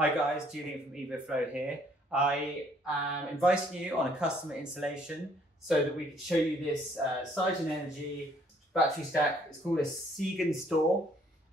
Hi guys, Julian from Evoflo here. I am inviting you on a customer installation so that we can show you this uh, Energy battery stack. It's called a SigenStor.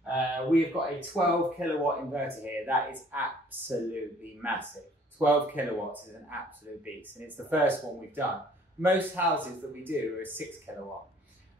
Uh, we've got a 12 kilowatt inverter here. That is absolutely massive. 12 kilowatts is an absolute beast and it's the first one we've done. Most houses that we do are a 6 kilowatt.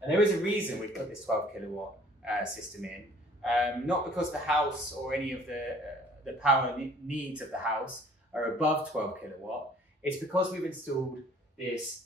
And there is a reason we put this 12 kilowatt uh, system in. Um, not because the house or any of the, uh, the power needs of the house are above 12 kilowatt. It's because we've installed this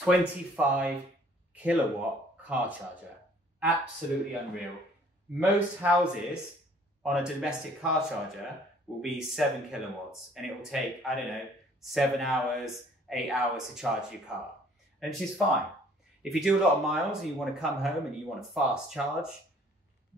25 kilowatt car charger. Absolutely unreal. Most houses on a domestic car charger will be seven kilowatts and it will take, I don't know, seven hours, eight hours to charge your car. And she's fine. If you do a lot of miles and you want to come home and you want a fast charge,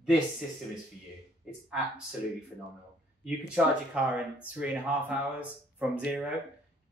this system is for you. It's absolutely phenomenal. You can charge your car in three and a half hours from zero.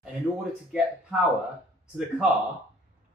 And in order to get the power to the car,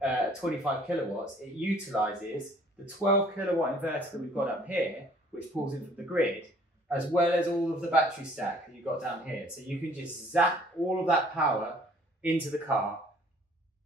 uh, 25 kilowatts, it utilizes the 12 kilowatt inverter that we've got up here, which pulls in from the grid, as well as all of the battery stack that you've got down here. So you can just zap all of that power into the car,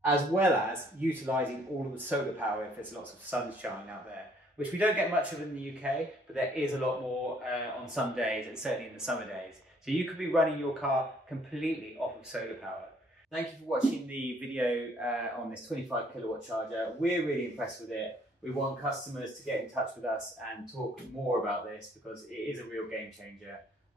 as well as utilizing all of the solar power if there's lots of sunshine out there which we don't get much of in the UK, but there is a lot more uh, on some days, and certainly in the summer days. So you could be running your car completely off of solar power. Thank you for watching the video uh, on this 25 kilowatt charger. We're really impressed with it. We want customers to get in touch with us and talk more about this because it is a real game changer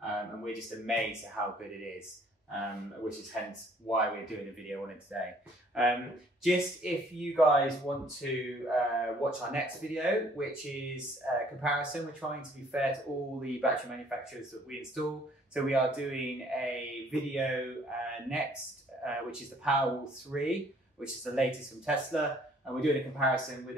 um, and we're just amazed at how good it is um, which is hence why we're doing a video on it today. Um, just if you guys want to uh, watch our next video, which is a comparison, we're trying to be fair to all the battery manufacturers that we install. So we are doing a video uh, next, uh, which is the Powerwall 3, which is the latest from Tesla. And we're doing a comparison with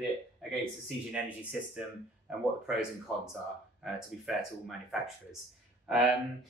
it against the Sigenergy system and what the pros and cons are, uh, to be fair to all manufacturers. Um,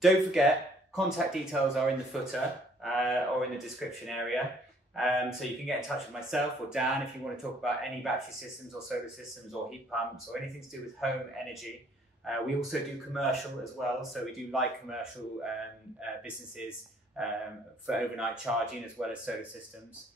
don't forget, Contact details are in the footer uh, or in the description area. Um, so you can get in touch with myself or Dan if you want to talk about any battery systems or solar systems or heat pumps or anything to do with home energy. Uh, we also do commercial as well. So we do light commercial um, uh, businesses um, for overnight charging as well as solar systems.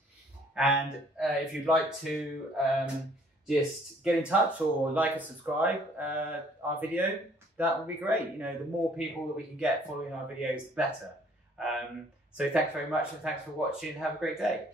And uh, if you'd like to um, just get in touch or like and subscribe uh, our video, that would be great. You know, the more people that we can get following our videos, the better. Um, so thanks very much and thanks for watching. Have a great day.